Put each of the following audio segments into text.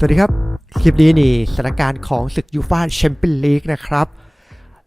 สวัสดีครับ คลิปนี้นี่สถานการณ์ของศึกยูฟ่าแชมเปี้ยนลีกนะครับ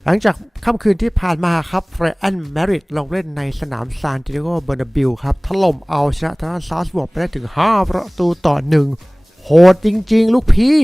หลังจากค่ำคืนที่ผ่านมาครับเรอันแมริดลงเล่นในสนามซานติเอโกเบอร์นาบิลครับถล่มเอาชนะทางด้านซาสบวกไปได้ถึง 5 ประตูต่อ 1 โหดจริง ๆ ลูกพี่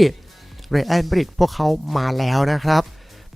เรอันแมริดพวกเขามาแล้วนะครับ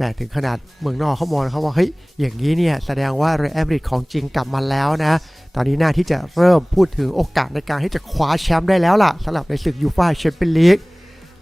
หมถึงขนาดเมืองนอกเขามองนะครับว่าเฮ้ยอย่างนี้เนี่ยแสดงว่าไรอันแมริดของจริงกลับมาแล้วนะ ตอนนี้หน้าที่จะเริ่มพูดถึงโอกาสในการที่จะคว้าแชมป์ได้แล้วล่ะสำหรับในศึกยูฟ่าแชมเปี้ยนลีก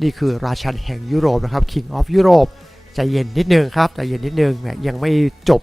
นี่คือราชันแห่งยุโรปนะครับ King of Europe ใจเย็นนิดนึงครับใจเย็นนิดนึงแหมยังไม่จบ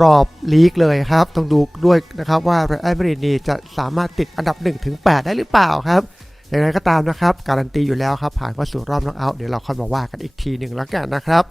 รอบลีกเลยครับ ต้องดูด้วยนะครับว่าเรอัลมาดริดนี่จะสามารถติดอันดับ1-8ได้หรือเปล่าครับอย่างไรก็ตามนะครับ การันตีอยู่แล้วครับผ่านเข้าสู่รอบน็อกเอาท์เดี๋ยวเราค่อยมาว่ากันอีกทีหนึ่งแล้วกันนะครับ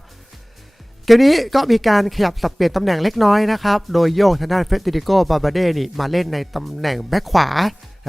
เกมนี้ก็มีการขยับสับเปลี่ยนตำแหน่งเล็กน้อยนะครับ โดยโยกทางด้านเฟเดริโกบาบาเดนี่มาเล่นในตำแหน่งแบ็คขวา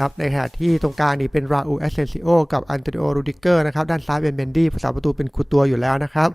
ครับในขณะที่ตรงกลางนี่เป็นราอูเอเซนซิโอกับอันโตนิโอรูดิเกอร์นะครับ ด้านซ้ายเป็นเบนดี้ผู้สาประตูเป็นคูตัวอยู่แล้วนะครับ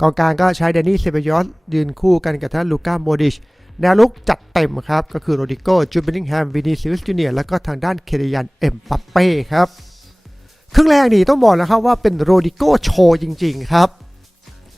กองกลางก็ใช้เดนนี่เซเบยอสยืนคู่กันกับท่านลูก้าโมดิชแนวลุกจัดเต็มครับ ก็คือโรดิโกจูเบนิงแฮมวินิซิอุสจูเนียแล้วก็ทางด้านเคเรยันเอ็มปัปเป้ครับครึ่งแรกนี่ต้องบอกนะครับว่าเป็นโรดิโกโชว์จริง ๆ ครับ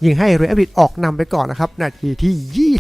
ยิงให้เรอัลบิดออกนำไปก่อนนะครับ นาทีที่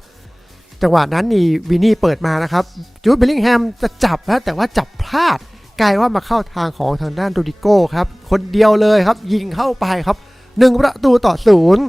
23 จังหวะนั้นนี่วินนี่เปิดมานะครับจูดเบลลิงแฮมจะจับนะแต่ว่าจับพลาดกลายว่ามาเข้าทางของทางด้านโรดิโกครับ คนเดียวเลยครับ ยิงเข้าไปครับ 1 ประตูต่อศูนย์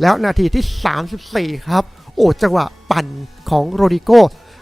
แล้วนาทีที่ 34 ครับ โอ้จังหวะปั่นของโรดิโก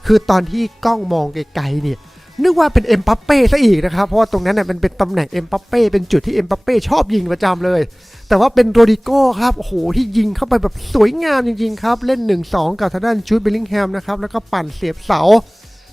คือตอนที่กล้องมองไกลๆเนี่ย นึกว่าเป็นเอ็มปัปเป้ซะอีกนะครับ เพราะว่าตรงนั้นเนี่ยมันเป็นตำแหน่งเอ็มปัปเป้เป็นจุดที่เอ็มปัปเป้ชอบยิงประจำเลย แต่ว่าเป็นโรดิโก้ครับโอ้โหที่ยิงเข้าไปแบบสวยงามจริงๆครับ เล่น 1-2 กับทางด้านจูดเบลลิงแฮมนะครับแล้วก็ปั่นเสียบเสา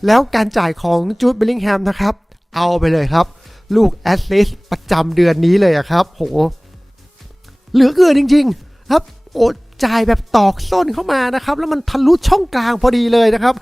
แล้วการจ่ายของจูดเบลลิงแฮมนะครับเอาไปเลยครับ ลูกแอสซิสต์ประจำเดือนนี้เลยครับโหเหลือเกินจริง ๆ ครับโอ้จ่ายแบบตอกส้นเข้ามานะครับ แล้วมันทะลุช่องกลางพอดีเลยนะครับ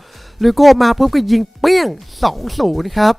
ลูโก้มาปุ๊บก็ยิงเปี้ยง 2-0 ครับ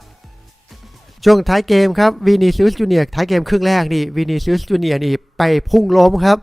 ช่วงท้ายเกมครับวินิซิอุสจูเนียท้ายเกมครึ่งแรกนี่วินิซิอุสจูเนียนี่ไปพุ่งล้มครับ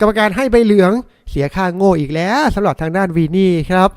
กรรมการให้ใบเหลืองเสียค่าโง่อีกแล้วสำหรับทางด้านวีนี่ครับ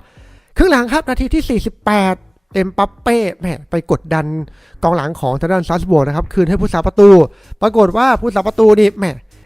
ครึ่งหลังครับนาทีที่ 48เอ็มปัปเป้แหมไปกดดันกองหลังของทางด้านซัสโบนะครับ คืนให้ผู้สาประตู ปรากฏว่าผู้สาประตูนี่แหม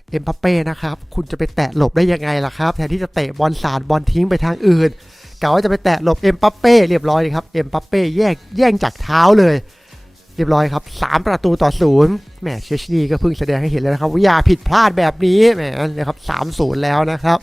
เอ็มปัปเป้นะครับ คุณจะไปแตะหลบได้ยังไงล่ะครับ แทนที่จะเตะบอลสาดบอลทิ้งไปทางอื่น กะว่าจะไปแตะหลบเอ็มปัปเป้เรียบร้อยครับเอ็มปัปเป้แยกแย่งจากเท้าเลย เรียบร้อยครับ 3 ประตูต่อศูนย์แหมเชชนีก็เพิ่งแสดงให้เห็นแล้วนะครับว่าอย่าผิดพลาดแบบนี้แหมนะครับ3-0แล้วนะครับ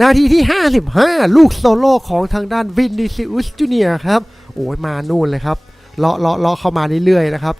นาทีที่ 55 ลูกโซโล่ของทางด้านวินดิซิอุสจูเนียครับโอ้ยมานู่นเลยครับเลาะเลาะเลาะเข้ามาเรื่อยๆนะครับ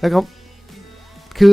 แล้วก็คือ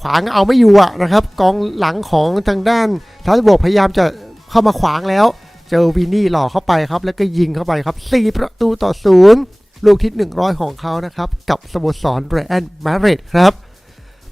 ขวางเอาไม่อยู่อะนะครับ กองหลังของทางด้านทัสบวกพยายามจะเข้ามาขวางแล้ว เจอวินนี่หล่อเข้าไปครับแล้วก็ยิงเข้าไปครับ 4 ประตูต่อศูนย์ลูกที่ 100 ของเขานะครับ กับสโมสรเรอันมาเรดครับ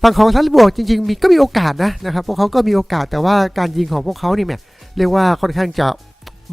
ฝั่งของทัสบวกจริงๆมีก็มีโอกาสนะนะครับพวกเขาก็มีโอกาสแต่ว่าการยิงของพวกเขานี่แหมเรียกว่าค่อนข้างจะ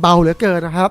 เบาเหลือเกินนะครับ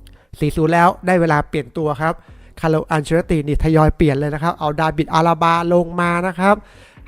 4-0แล้วได้เวลาเปลี่ยนตัวครับคาร์โลอันเชลตินี่ทยอยเปลี่ยนเลยนะครับ เอาดาบิดอาราบาลงมานะครับ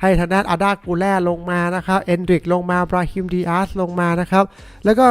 ให้ทางด้านอาดากูแล่ลงมานะครับ เอนดริกลงมาบราฮิมดีอาสลงมานะครับ แล้วก็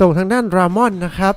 ส่งทางด้านรามอนนะครับ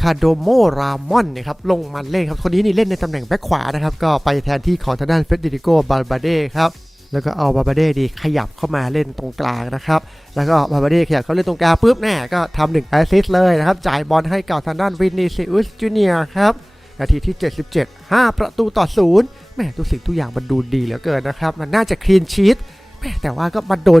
คาโดโมรามอนนะครับลงมาเล่นครับคนนี้นี่เล่นในตำแหน่งแบ็คขวานะครับก็ไปแทนที่ของทางด้านเฟเดริโกบาลบาเดครับแล้วก็เอาบาบาเดดีขยับเข้ามาเล่นตรงกลางนะครับแล้วก็บาบาเดขยับเข้าเล่นตรงกลางปุ๊บแน่ก็ทำหนึ่งแอสซิสต์เลยนะครับจ่ายบอลให้กับทางด้านวินนิซิอุสจูเนียครับนาทีที่ 77 5 ประตูต่อศูนย์แม่ทุกสิ่งทุกอย่างมันดูดีเหลือเกินนะครับมันน่าจะคลีนชีตแม่แต่ว่าก็มาโดน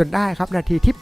จนได้ครับนาทีที่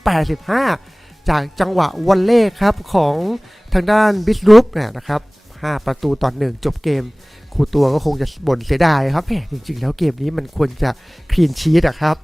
85 จากจังหวะวอลเล่ครับของทางด้านบิสรูปเนี่ยนะครับ5 ประตูต่อหนึ่งจบเกมครูตัวก็คงจะบ่นเสียดายครับแหมจริงๆ แล้วเกมนี้มันควรจะคลีนชีตอะครับ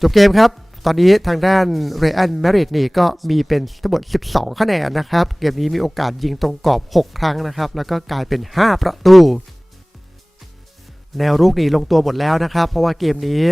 จบเกมครับ ตอนนี้ทางด้านเรอันแมริดนี่ก็มีเป็นทั้งหมด 12 คะแนนนะครับ เกมนี้มีโอกาสยิงตรงกรอบ 6 ครั้งนะครับ แล้วก็กลายเป็น 5 ประตู แนวรุกนี่ลงตัวหมดแล้วนะครับ เพราะว่าเกมนี้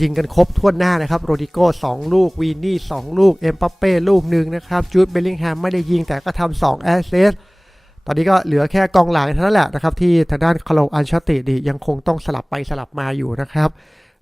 ยิงกันครบทั่วหน้านะครับโรดิโก้2ลูกวีนี่2ลูกเอ็มปัปเป้ลูกหนึ่งนะครับจูดเบลลิงแฮมไม่ได้ยิงแต่ก็ทำ2แอสเซสตอนนี้ก็เหลือแค่กองหลังเท่านั้นแหละนะครับที่ทางด้านคาร์โลอันชติดียังคงต้องสลับไปสลับมาอยู่นะครับ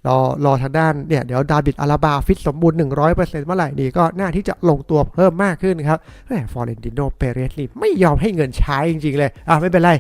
รอรอทางด้านเนี่ยเดี๋ยวดาบิดอาราบาฟิตสมบูรณ์ 100%เมื่อไหร่นี่ก็น่าที่จะลงตัวเพิ่มมากขึ้นครับแหมฟอร์เรนติโนเปเรสนี่ไม่ยอมให้เงินใช้จริงๆเลยอะไม่เป็นไร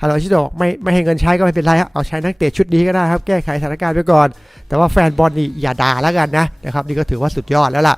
ฮาร์โลชิโดอกไม่ไม่ให้เงินใช้ก็ไม่เป็นไรครับเอาใช้นักเตะชุดนี้ก็ได้ครับ แก้ไขสถานการณ์ไปก่อน แต่ว่าแฟนบอลนี่อย่าด่าแล้วกันนะนะครับนี่ก็ถือว่าสุดยอดแล้วล่ะ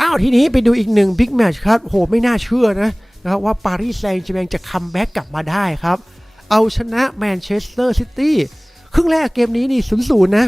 อ้าวทีนี้ไปดูอีกหนึ่งบิ๊กแมช์ครับโหไม่น่าเชื่อนะนะครับว่าปารีสแซงต์แชร์แมงจะคัมแบ็กกลับมาได้ครับ เอาชนะแมนเชสเตอร์ซิตี้ครึ่งแรกเกมนี้นี่ศูนย์ศูนย์นะ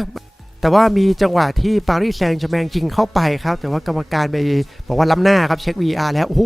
แต่ว่ามีจังหวะที่ปารีสแซงต์แชร์แมงจริงเข้าไปครับ แต่ว่ากรรมการไปบอกว่าล้ำหน้าครับเช็ค VR แล้วโอ้โห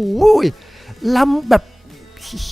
ล้ำแบบ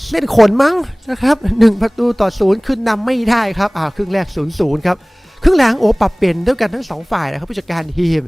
เส้นขนมั้งนะครับหนึ่งประตูต่อศูนย์ขึ้นนำไม่ได้ครับอ่าครึ่งแรกศูนย์ศูนย์ครับครึ่งหลังโอ้ปรับเปลี่ยนด้วยกันทั้งสองฝ่ายนะครับผู้จัดการทีม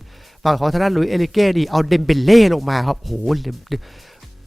ฝั่งของทางด้านลุยเอลิเก้นี่เอาเดมเบเล่ลงมาครับโอ้โห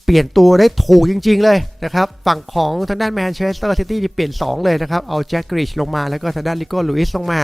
เปลี่ยนตัวได้ถูกจริง ๆ เลยนะครับ ฝั่งของทางด้านแมนเชสเตอร์ซิตี้นี่เปลี่ยน 2 เลยนะครับ เอาแจ็คกริชลงมาแล้วก็ทางด้านลิโก้ลุยส์ลงมา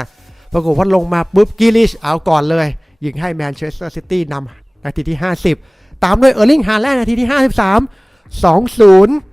ปรากฏว่าลงมาปุ๊บกิลิชเอาก่อนเลย ยิงให้แมนเชสเตอร์ซิตี้นำนาทีที่ 50 ตามด้วยเออร์ลิงฮาแลนด์นาทีที่ 53 2-0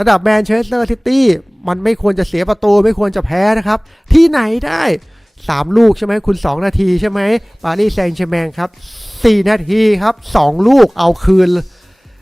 ระดับแมนเชสเตอร์ซิตี้มันไม่ควรจะเสียประตูไม่ควรจะแพ้นะครับ ที่ไหนได้ 3 ลูกใช่ไหมคุณ 2 นาทีใช่ไหมปารีสแซงต์แชร์แมงครับ 4 นาทีครับ 2 ลูกเอาคืน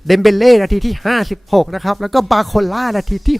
เดมเบเล่นาทีที่ 56 นะครับ แล้วก็บาโคล่านาทีที่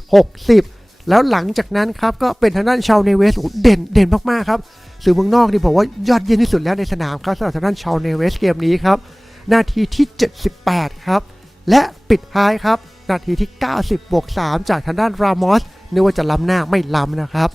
60 แล้วหลังจากนั้นครับ ก็เป็นทางด้านชาวเนเวสเด่นเด่นมากๆครับสื่อเมืองนอกนี่บอกว่ายอดเยี่ยมที่สุดแล้วในสนามครับสำหรับทางด้านชาวเนเวสเกมนี้ครับนาทีที่ 78 ครับ และปิดท้ายครับ นาทีที่ 90บวก3จากทางด้านรามอสนึกว่าจะล้ำหน้าไม่ล้ำนะครับ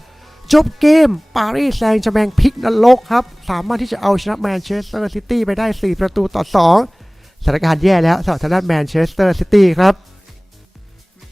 จบเกม ปารีสแซงต์แชมงพลิกนรกครับ สามารถที่จะเอาชนะแมนเชสเตอร์ซิตี้ไปได้ 4 ประตูต่อ 2สถานการณ์แย่แล้วสำหรับทางด้านแมนเชสเตอร์ซิตี้ครับ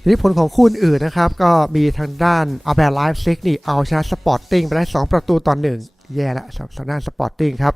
ทีนี้ผลของคู่อื่นนะครับ ก็มีทางด้านอาแบร์ไลฟ์ซิกนี่เอาชนะสปอร์ติ้งไปได้ 2 ประตูต่อ 1 แย่ละสำหรับทางด้านสปอร์ติ้งครับ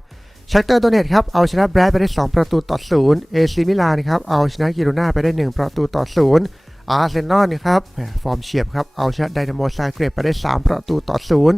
ชักเตอร์ตัวเน็ตครับ เอาชนะแบรดไปได้ 2 ประตูต่อ0เอซิมิลานครับ เอาชนะกิโรนาไปได้ 1 ประตูต่อ0อาร์เซนอลครับแหมฟอร์มเฉียบครับ เอาชนะไดนาโมซาเกรบไปได้ 3 ประตูต่อ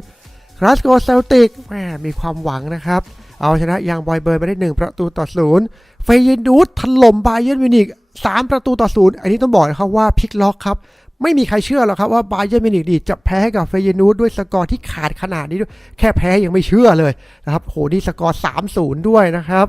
0คลาสโกเซลติกแหมมีความหวังนะครับ เอาชนะยังบอยเบิร์นไปได้ 1 ประตูต่อ0เฟยนดูดถล่มบาเยิร์นมิวนิก3ประตูต่อ0อันนี้ต้องบอกนะครับว่าพลิกล็อกครับ ไม่มีใครเชื่อหรอกครับว่าบาเยิร์มิวนิกดีจะแพ้ให้กับเฟยนูดด้วยสกอร์ที่ขาดขนาดนี้ด้วยแค่แพ้ยังไม่เชื่อเลยนะครับโหนี่สกอร์ 3-0 ด้วยนะครับ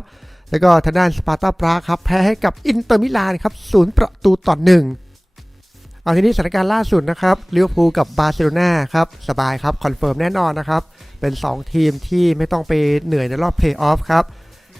แล้วก็ทางด้านสปาร์ตาปราครับแพ้ให้กับอินเตอร์มิลานครับ0ประตูต่อ1เอาทีนี้สถานการณ์ล่าสุดนะครับลิเวอร์พูลกับบาร์เซโลนาครับสบายครับคอนเฟิร์มแน่นอนนะครับเป็น 2 ทีมที่ไม่ต้องไปเหนื่อยในรอบเพลย์ออฟครับ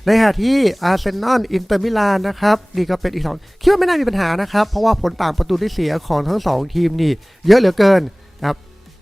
ในขณะที่อาร์เซนอลอินเตอร์มิลานนะครับนี่ก็เป็นอีกสองคิดว่าไม่น่ามีปัญหานะครับ เพราะว่าผลต่างประตูที่เสียของทั้ง 2 ทีมนี่ เยอะเหลือเกินนะครับ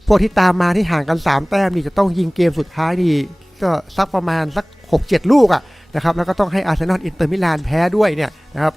พวกที่ตามมาที่ห่างกัน 3 แต้มนี่จะต้องยิงเกมสุดท้ายนี่ก็สักประมาณสัก 6-7 ลูกอะนะครับแล้วก็ต้องให้อาร์เซนอลอินเตอร์มิลานแพ้ด้วยเนี่ยนะครับ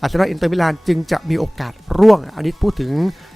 อาร์เซนอลอินเตอร์มิลานจึงจะมีโอกาสร่วง อันนี้พูดถึง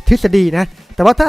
ทฤษฎีนะ แต่ว่าถ้า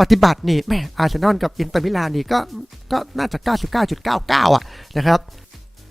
ปฏิบัตินี่แม่อาร์เซนอลกับอินเตอร์มิลานนี่ก็ก็น่าจะ 99.99 อะนะครับ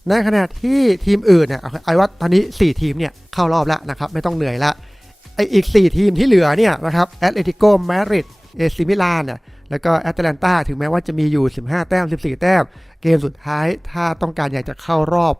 ในขณะที่ทีมอื่นเนี่ยไอ้ว่าตอนนี้ 4 ทีมเนี่ยเข้ารอบแล้วนะครับไม่ต้องเหนื่อยละไออีก 4 ทีมที่เหลือเนี่ยนะครับแอตเลติโกมาดริดเอซิมิลานเนี่ยแล้วก็แอตแลนตาถึงแม้ว่าจะมีอยู่ 15 แต้ม 14 แต้ม เกมสุดท้ายถ้าต้องการอยากจะเข้ารอบ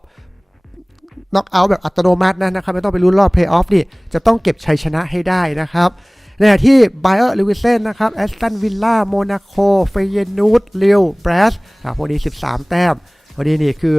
น็อกเอาท์แบบอัตโนมัตินะนะครับ ไม่ต้องไปลุ้นรอบเพลย์ออฟนี่จะต้องเก็บชัยชนะให้ได้นะครับในขณะที่ไบเออร์ลิวิเซนนะครับแอสตันวิลล่าโมนาโคเฟเยนูดลิลบรสพวกนี้ 13 แต้มพอดีนี่คือ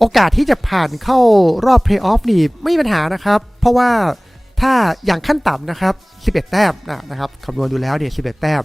โอกาสที่จะผ่านเข้ารอบเพลย์ออฟนี่ไม่มีปัญหานะครับ เพราะว่าถ้าอย่างขั้นต่ำนะครับ 11 แต้มนะครับคำนวณดูแล้วเนี่ย 11 แต้ม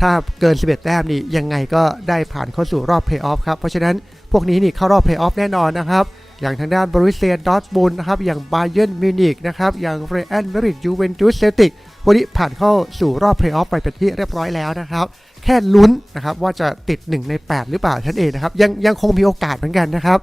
ถ้าเกิน 11 แต้มนี่ยังไงก็ได้ผ่านเข้าสู่รอบเพลย์ออฟครับ เพราะฉะนั้นพวกนี้นี่เข้ารอบเพลย์ออฟแน่นอนนะครับ อย่างทางด้านบรูเซียดอร์ทมุนนะครับ อย่างบาเยิร์นมิวนิกนะครับ อย่างเรอันเมริดยูเวนตุสเซลติกวันนี้ผ่านเข้าสู่รอบเพลย์ออฟไปเป็นที่เรียบร้อยแล้วนะครับ แค่ลุ้นนะครับว่าจะติด 1 ใน 8 หรือเปล่าท่านเองนะครับ ยังยังคงมีโอกาสเหมือนกันนะครับ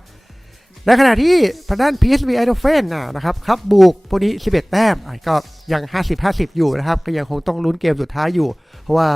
ในขณะที่ทางด้าน PSV Eindhoven นะนะครับครับบุกพวกนี้ 11 แต้มก็ยัง 50-50 อยู่นะครับ ก็ยังคงต้องลุ้นเกมสุดท้ายอยู่ เพราะว่า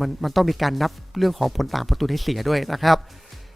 มันมันต้องมีการนับเรื่องของผลต่างประตูที่เสียด้วยนะครับ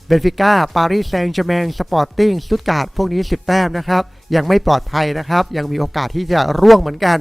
เบนฟิก้าปารีสแซงต์แชร์แมงสปอร์ติ้งสตุตการ์ดพวกนี้ 10 แต้มนะครับ ยังไม่ปลอดภัยนะครับ ยังมีโอกาสที่จะร่วงเหมือนกัน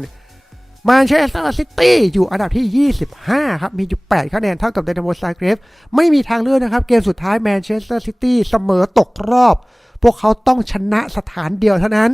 มาเชสเตอร์ซิตี้อยู่อันดับที่ 25 ครับ มีอยู่ 8 คะแนนเท่ากับไดนาโมซาเกรฟ ไม่มีทางเลือกนะครับ เกมสุดท้ายแมนเชสเตอร์ซิตี้เสมอตกรอบ พวกเขาต้องชนะสถานเดียวเท่านั้น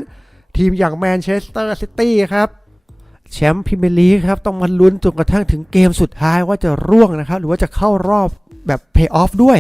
ทีมอย่างแมนเชสเตอร์ซิตี้ครับแชมป์พรีเมียร์ลีกครับต้องมาลุ้นจนกระทั่งถึงเกมสุดท้ายว่าจะร่วงนะครับ หรือว่าจะเข้ารอบแบบเพย์ออฟด้วย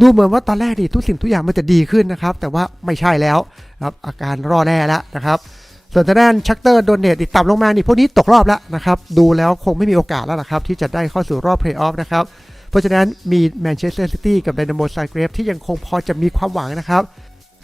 ดูเหมือนว่าตอนแรกนี่ทุกสิ่งทุกอย่างมันจะดีขึ้นนะครับ แต่ว่าไม่ใช่แล้วครับอาการรอแน่แล้วนะครับส่วนทางด้านชักเตอร์โดนเนตต่ำลงมานี่พวกนี้ตกรอบแล้วนะครับดูแล้วคงไม่มีโอกาสแล้วนะครับที่จะได้เข้าสู่รอบเพลย์ออฟนะครับเพราะฉะนั้นมีแมนเชสเตอร์ซิตี้กับไดนาโมไซเกรฟที่ยังคงพอจะมีความหวังนะครับ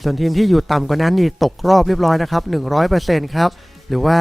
ส่วนทีมที่อยู่ต่ำกว่านั้นนี่ตกรอบเรียบร้อยนะครับ 100%ครับ หรือว่า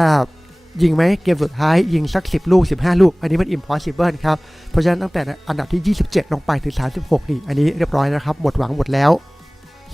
ยิงไหมเกมสุดท้ายยิงสัก 10 ลูก 15 ลูก อันนี้มัน impossible ครับ เพราะฉะนั้นตั้งแต่อันดับที่ 27 ลงไปถึง 36 นี่ อันนี้เรียบร้อยนะครับ หมดหวังหมดแล้ว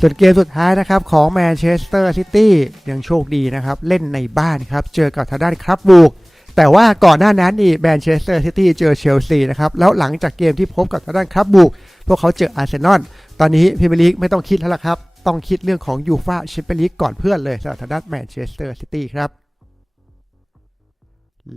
ส่วนเกมสุดท้ายนะครับของแมนเชสเตอร์ซิตี้ยังโชคดีนะครับ เล่นในบ้านครับ เจอกับทางด้านครับบูกแต่ว่าก่อนหน้านั้นนี่แมนเชสเตอร์ซิตี้เจอเชลซีนะครับ แล้วหลังจากเกมที่พบกับทางด้านครับบูกพวกเขาเจออาร์เซนอลตอนนี้พรีเมียร์ลีกไม่ต้องคิดแล้วล่ะครับ ต้องคิดเรื่องของยูฟาแชมเปี้ยนลีกก่อนเพื่อนเลยสำหรับทางด้านแมนเชสเตอร์ซิตี้ครับ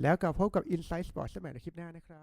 แล้วกลับพบกับ Inside Sports สมัยในคลิปหน้านะครับ